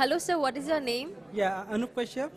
Hello, sir. What is your name? Yeah, Anup Kashyap.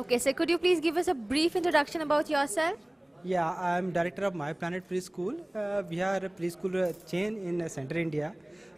Okay, sir. Could you please give us a brief introduction about yourself? Yeah, I'm director of Myplanet Preschool. Uh, we are a preschool chain in uh, Central India.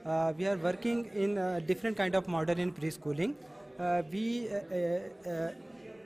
Uh, we are working in uh, different kind of model in preschooling. Uh, we uh, uh,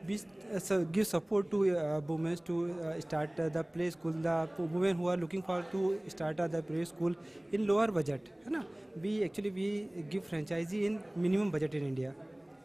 we uh, so give support to uh, women to uh, start the play school. The women who are looking for to start the preschool in lower budget. ना? We actually we give franchisee in minimum budget in India.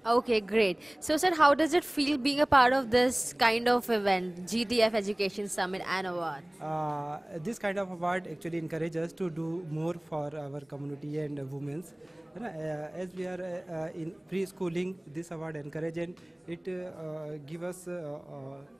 Okay, great. So, sir, how does it feel being a part of this kind of event, GTF Education Summit and Award? Uh, this kind of award actually encourages us to do more for our community and uh, women's. Uh, as we are uh, uh, in preschooling, this award encourage and it uh, uh, give us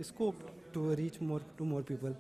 scope to reach more to more people.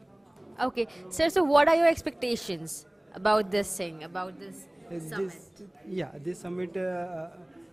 Okay, sir. So, what are your expectations about this thing, about this? This, yeah, this summit. Uh,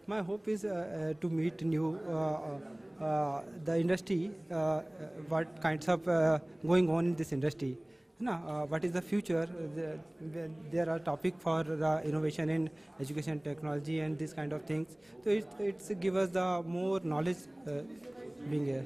my hope is uh, uh, to meet new uh, uh, uh, the industry. Uh, uh, what kinds of uh, going on in this industry? No, uh, what is the future? Uh, the- the- there are topic for the innovation in education technology and this kind of things. So it it's give us the more knowledge uh, being here.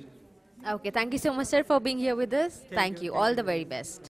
Okay, thank you so much, sir, for being here with us. Thank, you, you. thank All you the very best.